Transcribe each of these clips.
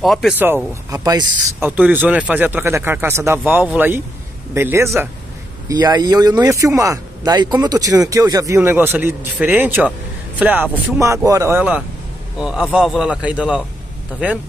Ó, pessoal, rapaz autorizou né, fazer a troca da carcaça da válvula aí, beleza? E aí eu, eu não ia filmar. Daí, como eu tô tirando aqui, eu já vi um negócio ali diferente, ó. Falei, ah, vou filmar agora, olha lá. Ó, a válvula lá caída lá, ó. Tá vendo?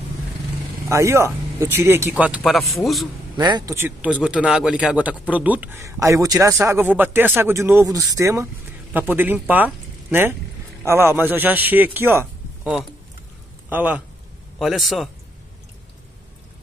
Aí, ó, eu tirei aqui quatro parafusos, né? Tô, tô esgotando a água ali, que a água tá com o produto. Aí eu vou tirar essa água, vou bater essa água de novo no sistema pra poder limpar, né? Olha lá, ó, mas eu já achei aqui, ó. Ó. Olha lá. Olha só.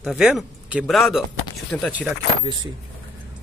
Tá vendo? Quebrado, ó. Deixa eu tentar tirar aqui pra ver se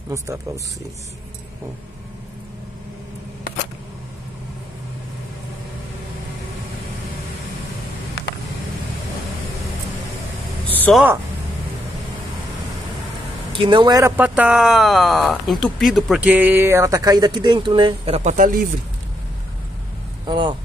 mostrar pra vocês. Ó. Só que não era pra estar tá entupido, porque ela tá caída aqui dentro, né? Era pra estar tá livre. Olha lá, ó.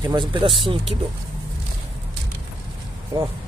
Tem mais um pedacinho aqui do. Ó.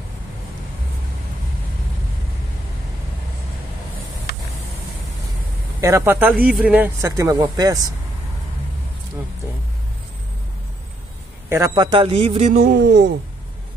Era pra estar tá livre, né? Será que tem alguma peça? Não tem. Era pra estar tá livre no.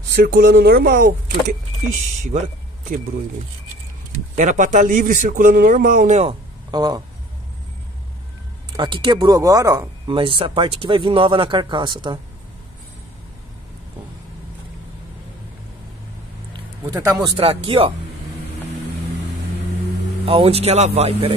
Circulando normal. Porque. Ixi, agora quebrou ele. Era pra estar tá livre circulando normal, né? Ó. Olha lá, ó. Aqui quebrou agora, ó. Mas essa parte aqui vai vir nova na carcaça, tá? Vou tentar mostrar aqui, ó. Aonde que ela vai, pera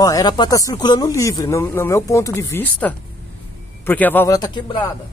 Ó, era para estar tá circulando livre, no, no, meu ponto de vista, porque a válvula tá quebrada.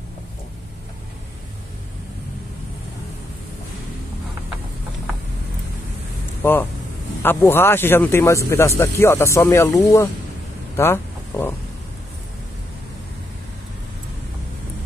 Ó, a borracha já não tem mais um pedaço daqui, ó, tá só meia lua, tá? Ó.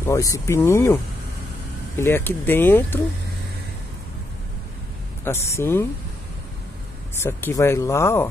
Ó, esse pininho, ele é aqui dentro, assim. Isso aqui vai lá, ó.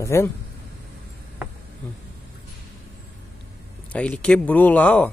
Tá vendo? Aí ele quebrou lá, ó.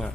Ah.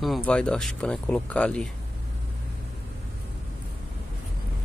Não vai dar, acho, pra né, colocar ali.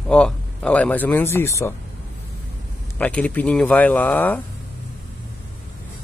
Ó, olha lá, é mais ou menos isso, ó. Aquele pininho vai lá.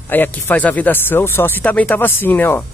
Aí aqui faz a vedação, só se também tava assim, né, ó.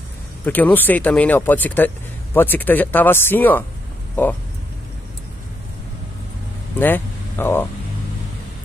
Porque eu não sei também, né? Ó, pode ser que tá, pode ser que tá, tava assim, ó. Ó. Né? Ó.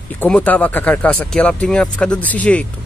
E como tava com a carcaça aqui, ela tinha ficado desse jeito.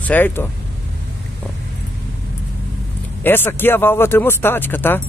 Certo? Ó. Essa aqui é a válvula termostática, tá?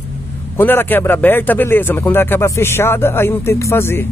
Quando ela quebra aberta, beleza. Mas quando ela quebra fechada, aí não tem o que fazer.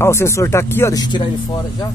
Ó, o sensor tá aqui, ó. Deixa eu tirar ele fora já.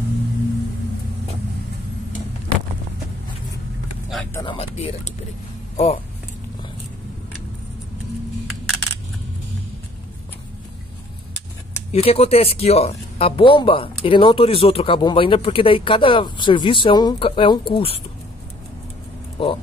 Ai, tá na madeira aqui, peraí. Ó. E o que acontece aqui, ó, a bomba, ele não autorizou trocar a bomba ainda, porque daí cada serviço é um, é um custo. Ó.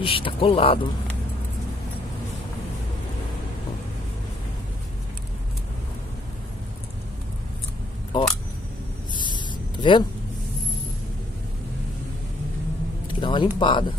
Ixi, tá colado. Ó. Tá vendo? Tem que dar uma limpada.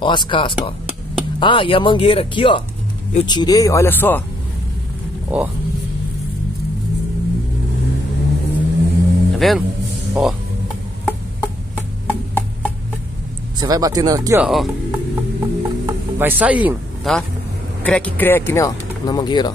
Ó as cascas, ó. Ah, e a mangueira aqui, ó. Eu tirei, olha só. Ó. Tá vendo? Ó. Você vai batendo aqui, ó, ó. Vai saindo, tá? Crack, crack, né, ó. Na mangueira, ó.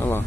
Olha lá.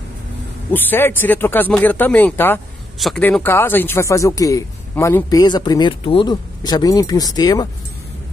O certo seria trocar as mangueiras também, tá? Só que daí no caso a gente vai fazer o quê? Uma limpeza primeiro tudo. Deixar bem limpinho o sistema.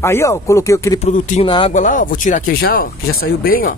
Aí, ó, coloquei aquele produtinho na água lá, ó. Vou tirar aqui já, ó. Que já saiu bem, ó.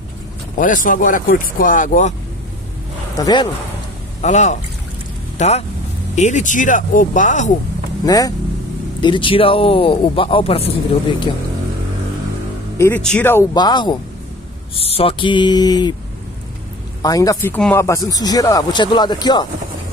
Olha só agora a cor que ficou a água, ó. Tá vendo? Olha lá, ó. Tá? Ele tira o barro, né? Ele tira o, o barro. Ó, o parafuso interior bem aqui, ó. Ele tira o barro, só que ainda fica uma bastante sujeira lá. Vou tirar do lado aqui, ó.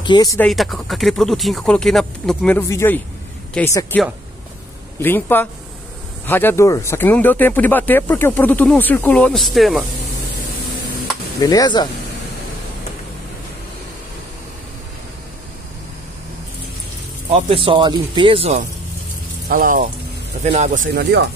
Que esse daí tá com aquele produtinho que eu coloquei na, no primeiro vídeo aí. Que é esse aqui, ó. Limpa radiador. Só que não deu tempo de bater porque o produto não circulou no sistema. Beleza? Ó pessoal, a limpeza, ó. Olha lá, ó. Tá vendo a água saindo ali, ó?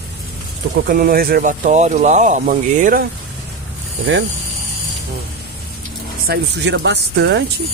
Tô colocando no reservatório lá, ó, mangueira. Tá vendo? Saindo sujeira bastante.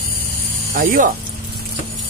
Aí, ó.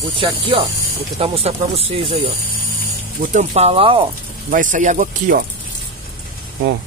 Vou tirar aqui, ó. Vou tentar mostrar pra vocês aí, ó. Vou tampar lá, ó. Vai sair água aqui, ó. Ó.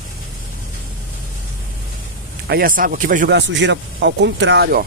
Aí essa água aqui vai jogar a sujeira ao contrário, ó.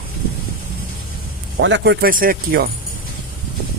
Olha a cor que vai sair aqui, ó.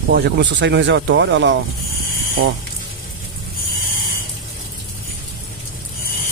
Ó, já começou a sair no reservatório, olha lá, ó. Ó.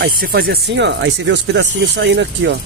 Aí você fazia assim, ó, aí você vê os pedacinhos saindo aqui, ó.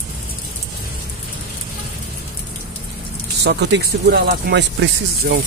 Só que eu tenho que segurar lá com mais precisão.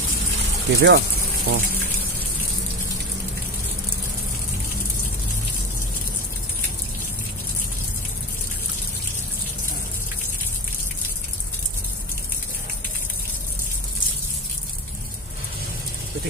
Quer ver, ó? Ó.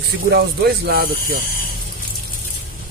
que segurar os dois lados aqui, ó.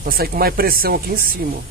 Pra sair com mais pressão aqui em cima, ó.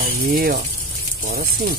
Aí, ó. Agora sim.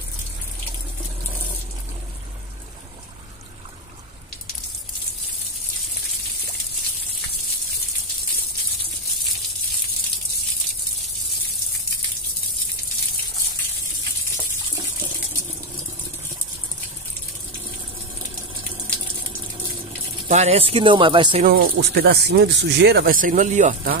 Parece que não, mas vai saindo os pedacinhos de sujeira, vai saindo ali, ó, tá?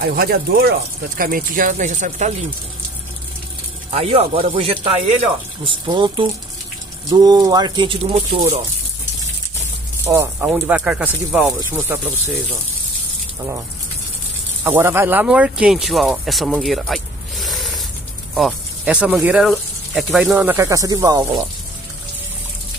Aí o radiador, ó, praticamente já, né, já sabe que tá limpo. Aí, ó, agora eu vou injetar ele, ó, nos pontos do ar quente do motor, ó. Ó, aonde vai a carcaça de válvula. Deixa eu mostrar pra vocês, ó. Olha lá, ó. Agora vai lá no ar quente, lá, ó, essa mangueira. Ai. Ó, essa mangueira é que vai na, na carcaça de válvula,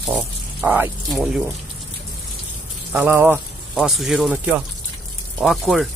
ó. Ó, ai, molhou. Olha lá, ó. Ó a sujeirona aqui, ó. Ó a cor.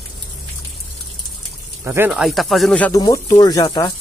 Tá vendo? Aí tá fazendo já do motor já, tá?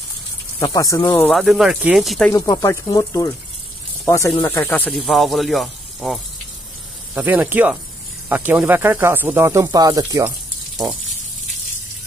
Tá passando lá dentro do ar quente e tá indo pra parte pro motor. Ó, saindo na carcaça de válvula ali, ó. Ó. Tá vendo aqui, ó? Aqui é onde vai a carcaça. Vou dar uma tampada aqui, ó. Ó.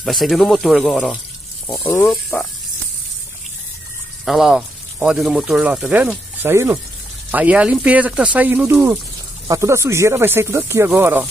Vai sair dentro do motor agora, ó. ó. Opa! Olha lá, ó. Ó dentro do motor lá, tá vendo? Saindo. Aí é a limpeza que tá saindo do, a toda a sujeira vai sair tudo aqui agora, ó.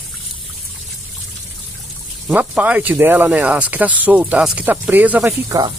Uma parte dela, né? As que tá solta, as que tá presa vai ficar.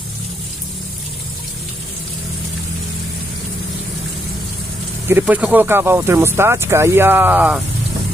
Porque depois que eu colocava a termostática, aí a,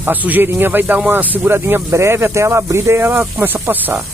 a sujeirinha vai dar uma seguradinha breve até ela abrir e ela começa a passar.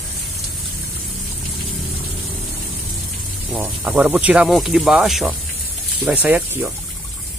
Ó, agora eu vou tirar a mão aqui de baixo, ó. E vai sair aqui, ó.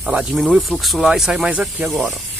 Olha lá, diminui o fluxo lá e sai mais aqui agora, ó.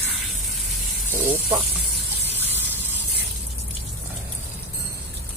Opa!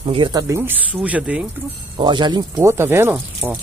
A mangueira tá bem suja dentro. Ó, já limpou, tá vendo? Ó.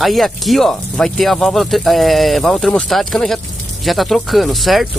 Aí aqui, ó, vai ter a válvula, é, válvula termostática, né, já, já tá trocando, certo?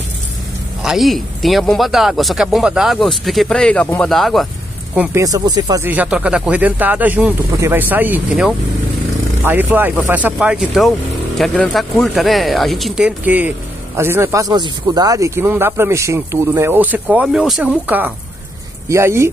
Aí tem a bomba d'água, só que a bomba d'água, eu expliquei pra ele, a bomba d'água compensa você fazer já a troca da corredentada junto, porque vai sair, entendeu? Aí ele falou, ah, fazer essa parte então, que a grana tá curta, né? A gente entende, porque às vezes nós passamos umas dificuldades que não dá pra mexer em tudo, né? Ou você come ou você arruma o carro. E aí,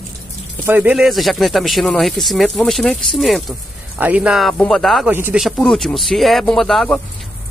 eu falei, beleza, já que nós tá mexendo no arrefecimento, vou mexer no arrefecimento. Aí na bomba d'água a gente deixa por último. Se é bomba d'água,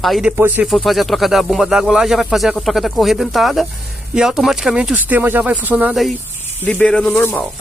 Aí depois, se for fazer a troca da bomba d'água lá, já vai fazer a troca da correia dentada e automaticamente o sistema já vai funcionar daí, liberando normal.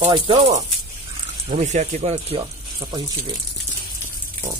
Ó, então, ó, vamos enfiar aqui agora aqui, ó, só pra gente ver. Ó.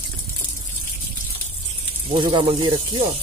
Vou jogar a mangueira aqui, ó.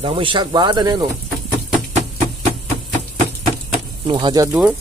Dá uma enxaguada, né, no, no radiador.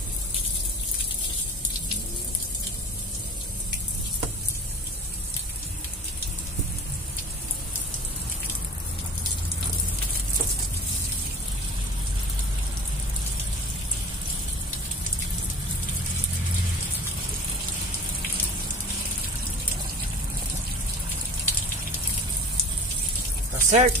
Tá certo?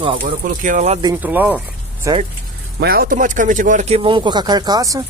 Ó, agora eu coloquei ela lá dentro, lá, ó, certo? Mas automaticamente agora aqui vamos colocar a carcaça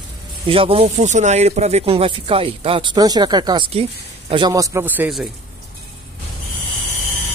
e já vamos funcionar ele para ver como vai ficar aí, tá? Tô esperando chegar a carcaça aqui, eu já mostro para vocês aí.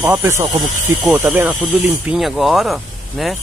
Ó pessoal como que ficou, tá vendo? Tudo limpinho agora, né?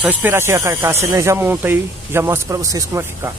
Só esperar chegar a carcaça e né, já monta aí, já mostra para vocês como vai ficar.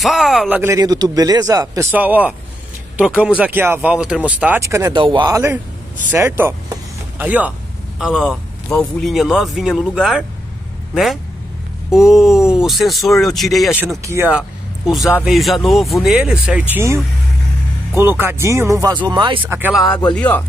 Fala galerinha do YouTube, beleza? Pessoal, ó, trocamos aqui a válvula termostática, né, da Waller, certo? Ó. Aí, ó, olha lá, ó, valvulinha novinha no lugar, né? O sensor eu tirei achando que ia usar, veio já novo nele, certinho. Colocadinho, não vazou mais. Aquela água ali, ó,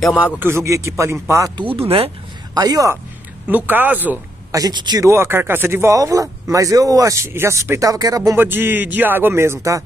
é uma água que eu joguei aqui para limpar tudo, né? Aí, ó, no caso, a gente tirou a carcaça de válvula, mas eu já suspeitava que era bomba de, de água mesmo, tá?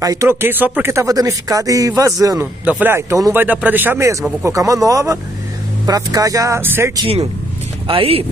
Aí troquei só porque tava danificada e vazando. Daí eu falei, ah, então não vai dar pra deixar mesmo. Eu vou colocar uma nova pra ficar já certinho. Aí,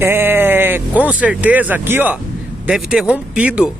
é, com certeza aqui, ó, deve ter rompido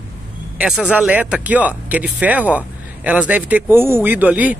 essas aletas aqui, ó, que é de ferro, ó. Elas devem ter corroído ali.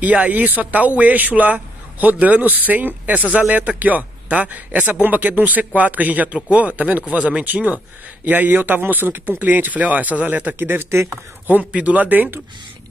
E aí só tá o eixo lá rodando sem essas aletas aqui, ó tá? Essa bomba aqui é de um C4 que a gente já trocou, tá vendo com o vazamentinho, ó? E aí eu tava mostrando aqui para um cliente, falei, ó, essas aletas aqui deve ter rompido lá dentro.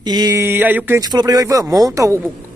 E aí o cliente falou para mim, Ivan, monta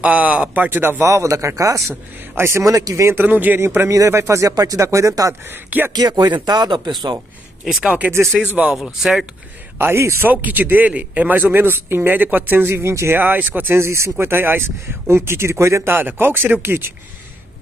a parte da válvula, da carcaça, aí semana que vem entrando um dinheirinho para mim, né, vai fazer a parte da corredentada. Que aqui a corredentada, ó, pessoal, esse carro aqui é 16 válvulas, certo? Aí, só o kit dele é mais ou menos, em média, 420 reais, 450 reais, um kit de corredentada. Qual que seria o kit?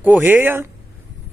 Correia,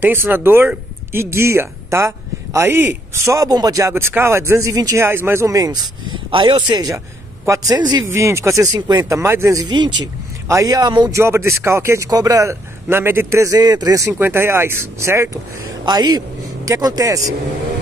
tensionador e guia, tá? Aí, só a bomba de água desse carro é 220 reais, mais ou menos. Aí, ou seja, 420, 450 mais 220, aí a mão de obra desse carro aqui a gente cobra na média de 300, 350 reais, certo? Aí, o que acontece?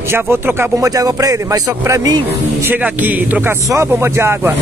Já vou trocar a bomba de água para ele, mas só que para mim chegar aqui e trocar só a bomba de água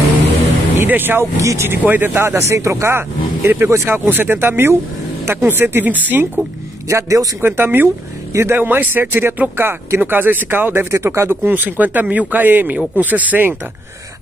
e deixar o kit de correia sem trocar, ele pegou esse carro com 70 mil, tá com 125 já deu 50 mil e daí o mais certo seria trocar, que no caso esse carro deve ter trocado com 50 mil km ou com 60.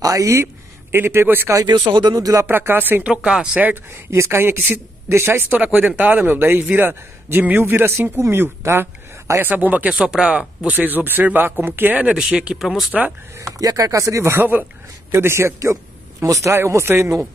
Aí ele pegou esse carro e veio só rodando de lá pra cá sem trocar, certo? E esse carrinho aqui, se deixar estourar com a dentada, meu, daí vira de mil, vira 5 mil, tá? Aí essa bomba aqui é só pra vocês observar como que é, né? Deixei aqui pra mostrar. E a carcaça de válvula, eu deixei aqui, ó, mostrar, eu mostrei no,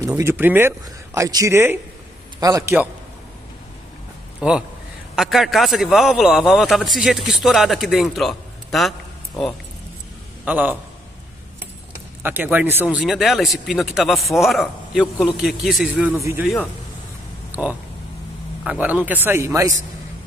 no vídeo primeiro. Aí tirei, olha aqui, ó. Ó, a carcaça de válvula, ó, a válvula tava desse jeito aqui estourada aqui dentro, ó, tá? Ó, olha lá, ó. Aqui a guarniçãozinha dela, esse pino aqui tava fora, ó. Eu coloquei aqui, vocês viram no vídeo aí, ó. Ó, agora não quer sair, mas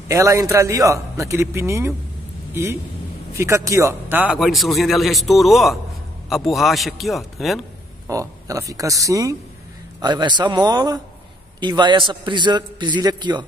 ela entra ali, ó, naquele pininho e fica aqui, ó, tá? A guarniçãozinha dela já estourou, ó. A borracha aqui, ó, tá vendo? Ó, ela fica assim, aí vai essa mola e vai essa presilha aqui. Ó.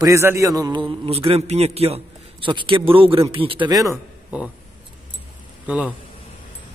Presa ali, ó, no, no, nos grampinhos aqui, ó. Só que quebrou o grampinho aqui, tá vendo? Ó. Olha lá.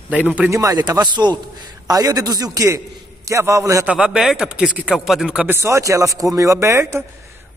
Daí não prende mais, daí tava solto. Aí eu deduzi o quê? Que a válvula já estava aberta, porque isso que ficava dentro do cabeçote, ela ficou meio aberta,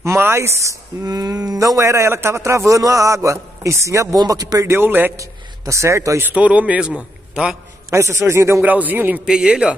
mas não era ela que estava travando a água, e sim a bomba que perdeu o leque, tá certo? Aí estourou mesmo, ó, tá? Aí o sensorzinho deu um grauzinho, limpei ele, ó,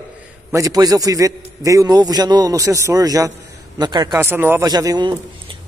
mas depois eu fui ver, veio novo já no, no sensor já na carcaça nova já vem um,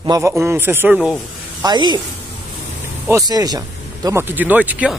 uma, um sensor novo. Aí, ou seja, estamos aqui de noite aqui, ó.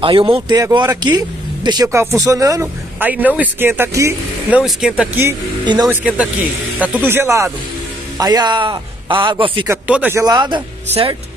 Aí eu montei agora aqui, deixei o carro funcionando, aí não esquenta aqui, não esquenta aqui e não esquenta aqui. Tá tudo gelado. Aí a, a água fica toda gelada, certo?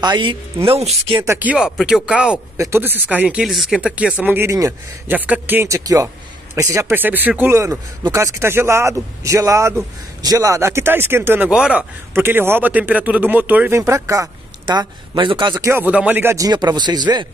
Aí não esquenta aqui, ó, porque o carro, é, todos esses carrinhos aqui, eles esquentam aqui, essa mangueirinha. Já fica quente aqui, ó. Aí você já percebe circulando. No caso que está gelado, gelado, gelado. Aqui está esquentando agora, ó, porque ele rouba a temperatura do motor e vem para cá, tá? Mas no caso aqui, ó, vou dar uma ligadinha para vocês ver,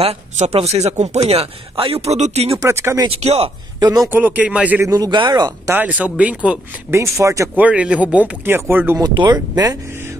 tá? Só para vocês acompanhar. Aí o produtinho praticamente aqui, ó, eu não coloquei mais ele no lugar, ó, tá? Ele saiu bem, bem forte a cor, ele roubou um pouquinho a cor do motor, né?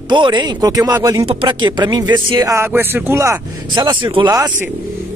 Porém, coloquei uma água limpa para quê? Para mim ver se a água ia circular. Se ela circulasse,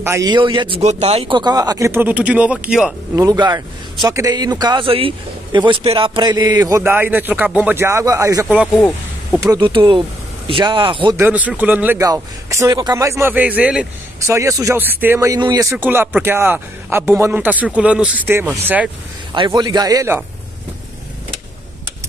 Aí eu ia desgotar e colocar aquele produto de novo aqui, ó, no lugar. Só que daí, no caso aí, eu vou esperar para ele rodar e né, trocar bomba de água, aí eu já coloco o, o produto já rodando, circulando legal. Que senão ia colocar mais uma vez ele, só ia sujar o sistema e não ia circular, porque a, a bomba não está circulando no sistema, certo? Aí eu vou ligar ele, ó.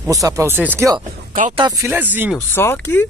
Mostrar pra vocês aqui, ó. O carro tá filezinho, só que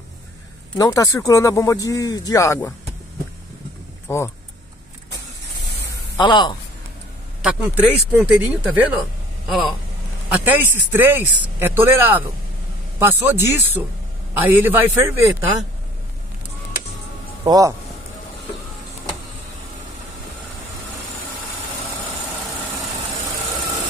não tá circulando a bomba de, de água. Ó. Olha lá, ó. Tá com três ponteirinhos, tá vendo? Olha lá, ó. Até esses três é tolerável. Passou disso, aí ele vai ferver, tá? Ó.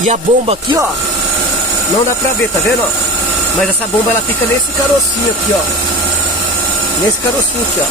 E a bomba aqui, ó, não dá pra ver, tá vendo? Ó? Mas essa bomba ela fica nesse carocinho aqui, ó. Nesse carocinho aqui, ó.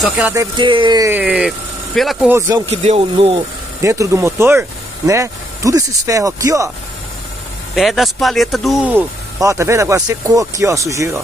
Só que ela deve ter, pela corrosão que deu no dentro do motor, né? Tudo esses ferros aqui, ó, é das paletas do, ó, tá vendo? Agora secou aqui, ó, sujeira, ó.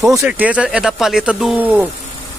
Com certeza é da paleta do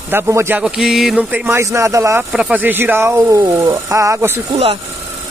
da bomba de água que não tem mais nada lá para fazer girar o, a água circular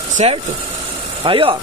certo? Aí, ó.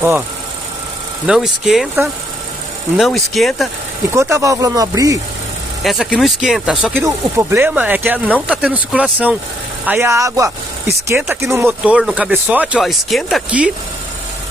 Ó. Não esquenta. Não esquenta. Enquanto a válvula não abrir, essa aqui não esquenta. Só que no, o problema é que ela não tá tendo circulação. Aí a água esquenta aqui no motor, no cabeçote, ó. Esquenta aqui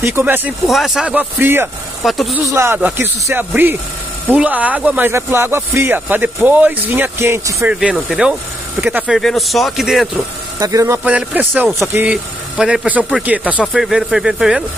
e começa a empurrar essa água fria para todos os lados. Aqui se você abrir, pula a água, mas vai pular água fria, para depois vir a quente fervendo, entendeu? Porque tá fervendo só aqui dentro. Tá virando uma panela de pressão, só que panela de pressão por quê? Tá só fervendo, fervendo, fervendo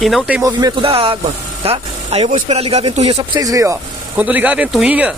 e não tem movimento da água, tá? Aí eu vou esperar ligar a ventoinha só pra vocês verem, ó. Quando ligar a ventoinha,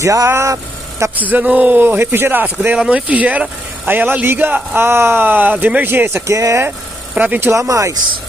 já tá precisando refrigerar, só que daí ela não refrigera, aí ela liga a de emergência, que é para ventilar mais.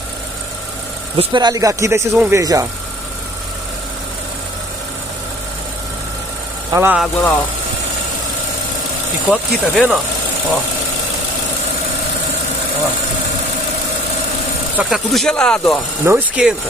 Vou esperar ligar aqui, daí vocês vão ver já. Olha lá a água lá, ó. Ficou aqui, tá vendo? Ó. ó. Só que tá tudo gelado, ó. Não esquenta.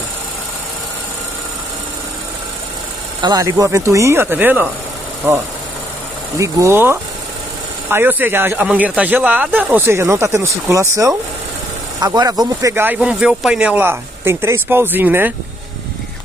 Olha lá, ligou a ventoinha, tá vendo? Ó. Ligou. Aí, ou seja, a mangueira tá gelada, ou seja, não tá tendo circulação. Agora vamos pegar e vamos ver o painel lá. Tem três pauzinhos, né?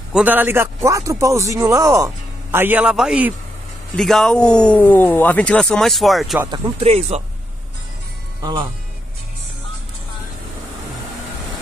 Quando ela ligar quatro pauzinhos lá, ó, aí ela vai ligar o, a ventilação mais forte, ó. Tá com três, ó. Olha lá.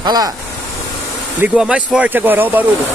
Olha lá. Ligou a mais forte agora, olha o barulho.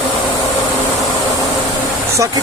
Só que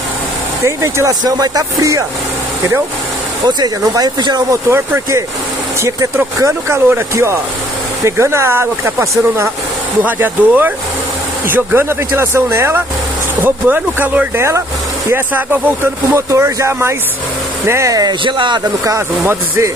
tem ventilação, mas tá fria. Entendeu? Ou seja, não vai refrigerar o motor porque tinha que ter trocando o calor aqui, ó. Pegando a água que tá passando na, no radiador jogando a ventilação nela, roubando o calor dela e essa água voltando pro motor já mais né, gelada, no caso, modo dizer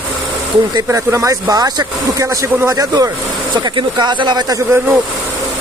com temperatura mais baixa do que ela chegou no radiador. Só que aqui no caso ela vai estar tá jogando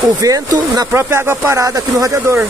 o vento na própria água parada aqui no radiador.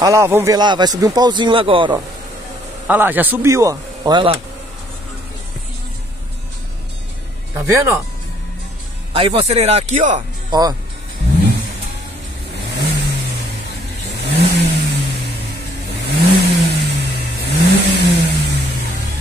Olha lá, vamos ver lá, vai subir um pauzinho lá agora, ó. Olha lá, já subiu, ó. Olha lá. Tá vendo, ó? Aí vou acelerar aqui, ó. Ó.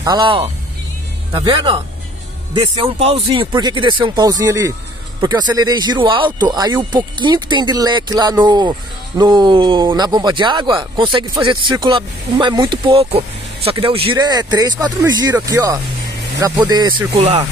Olha lá, ó. Tá vendo, ó? desceu um pauzinho. Por que, que desceu um pauzinho ali? Porque eu acelerei giro alto, aí o pouquinho que tem de leque lá no, no, na bomba de água consegue fazer circular mas muito pouco. Só que daí o giro é 3, 4 mil giro aqui, ó, pra poder circular.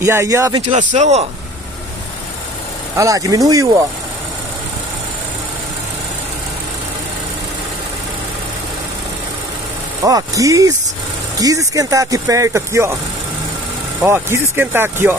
E aí a ventilação, ó, olha lá, diminuiu, ó. Ó, quis quis esquentar aqui perto, aqui, ó. Ó, quis esquentar aqui, ó.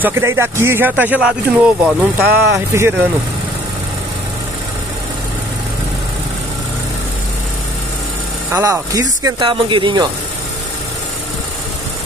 Só que daí daqui já tá gelado de novo, ó. Não tá refrigerando. Olha lá, ó. Quis esquentar a mangueirinha, ó.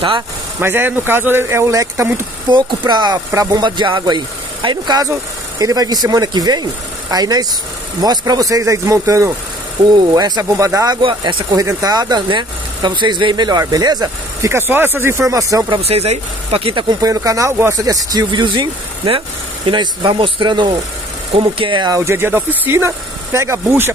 Tá? Mas é, no caso, é o leque tá muito pouco pra, pra bomba de água aí. Aí, no caso, ele vai vir semana que vem. Aí nós mostro pra vocês aí desmontando o, essa bomba d'água, essa corredentada, né? Pra vocês verem melhor, beleza? Fica só essas informações pra vocês aí, pra quem tá acompanhando o canal, gosta de assistir o videozinho, né? E nós vamos mostrando como que é o dia a dia da oficina, pega a bucha,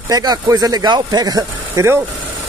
pega coisa legal, pega, entendeu?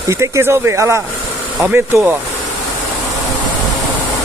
E tem que resolver, olha lá, aumentou, ó.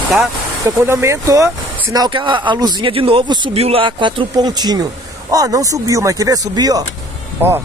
Tá? Então quando aumentou, sinal que a, a luzinha de novo subiu lá quatro pontinhos. Ó, não subiu, mas quer ver subir, ó? Ó.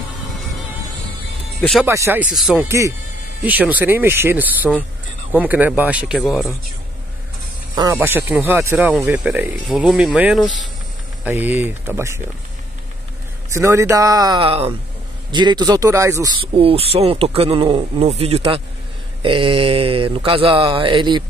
Deixa eu abaixar esse som aqui. Ixi, eu não sei nem mexer nesse som. Como que não é baixo aqui agora? Ah, baixa aqui no rádio, será? Vamos ver, peraí. Volume menos. Aí, tá baixando. Senão ele dá direitos autorais, o, o som tocando no, no vídeo, tá? É, no caso, ele,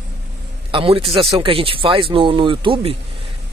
a monetização que a gente faz no, no YouTube,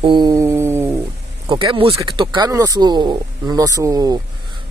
o, qualquer música que tocar no nosso, no nosso,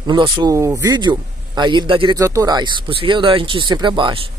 no nosso vídeo, aí ele dá direitos autorais. Por isso que a gente sempre abaixa.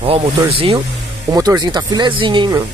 Ó, o motorzinho. O motorzinho tá filezinho, hein, meu.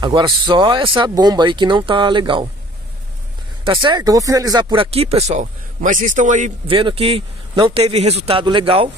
Agora só essa bomba aí que não tá legal. Tá certo? Eu vou finalizar por aqui, pessoal. Mas vocês estão aí vendo que não teve resultado legal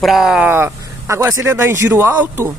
pra... Agora se ele andar em giro alto,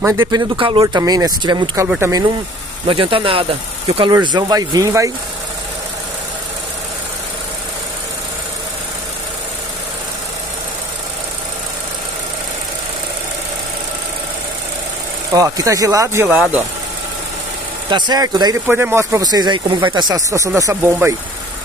mas depende do calor também, né? Se tiver muito calor também não, não adianta nada. Porque o calorzão vai vir, vai Ó, aqui tá gelado, gelado, ó. Tá certo? Daí depois eu mostro pra vocês aí como vai estar essa situação dessa bomba aí.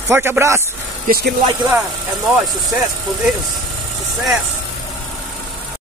Forte abraço! Deixa aquele like lá. É nóis, sucesso com Deus. Sucesso!